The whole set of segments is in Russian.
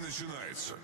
начинается.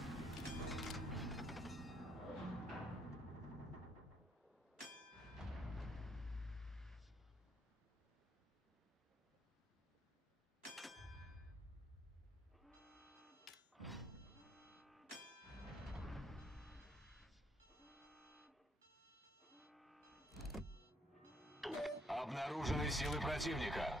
Обнаружены силы противника.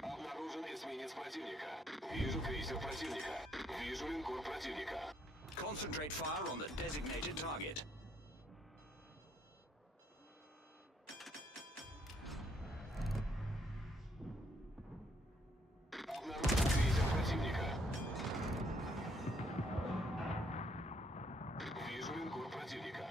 Обнаружен эсминец противника. Вижу крейсер противника. Вижу линкор противника. Concentrate fire on the designated target. Обнаружен крейсер противника. Вижу линкор противника.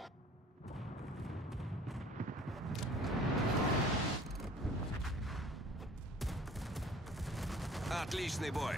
Отличный бой.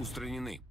Устранены.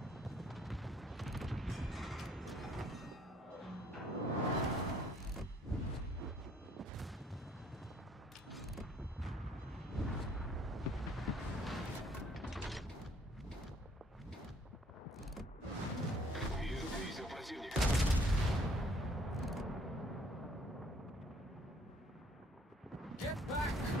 Back!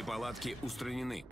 Неполадки устранены.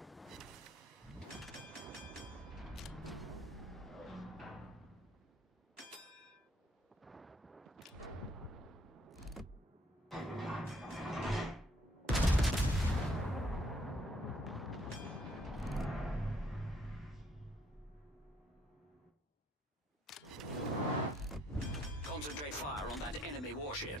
Concentrate fire on that enemy warship.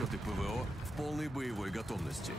Расчеты ПВО в полной боевой готовности.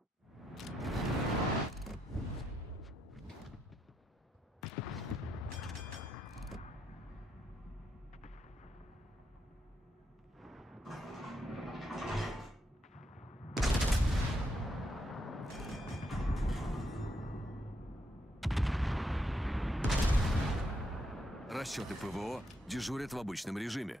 Расчеты ПВО дежурят в обычном режиме.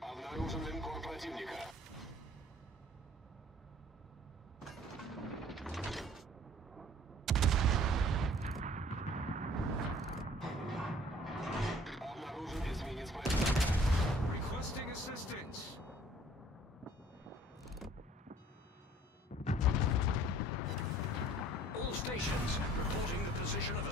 Обнаружен линкор противника.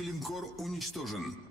Линкор уничтожен.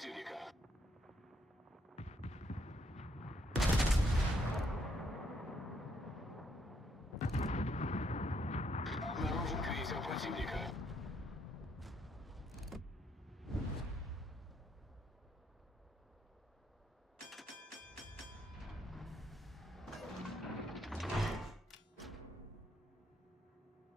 Противника.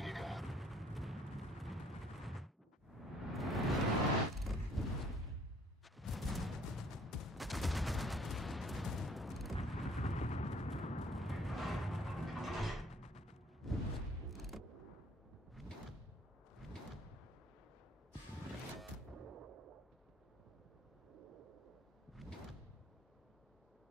Линкор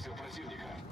противника. Вижу крейсер противника.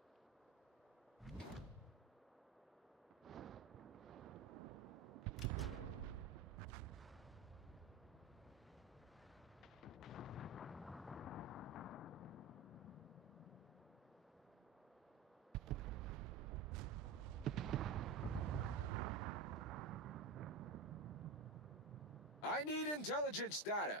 I need intelligence data.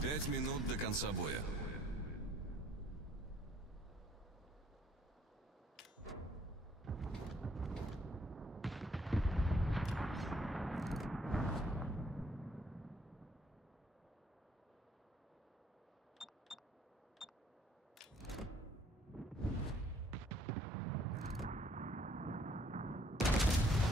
Пять минут до конца боя.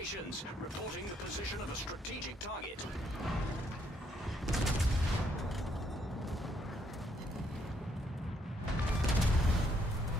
All stations reporting the position of a strategic target.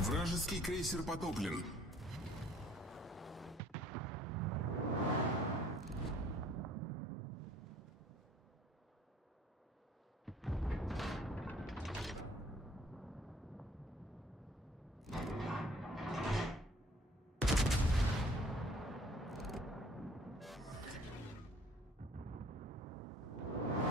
Вражеский крейсер потоплен.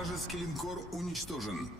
Вражеский линкор уничтожен.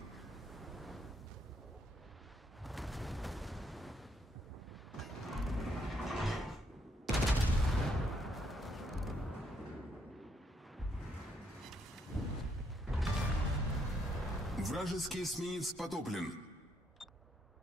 Вражеский эсминец потоплен.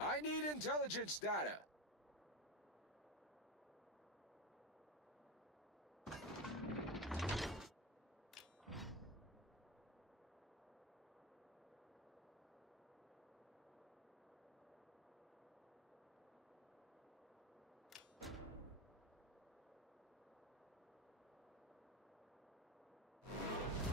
I need intelligence data.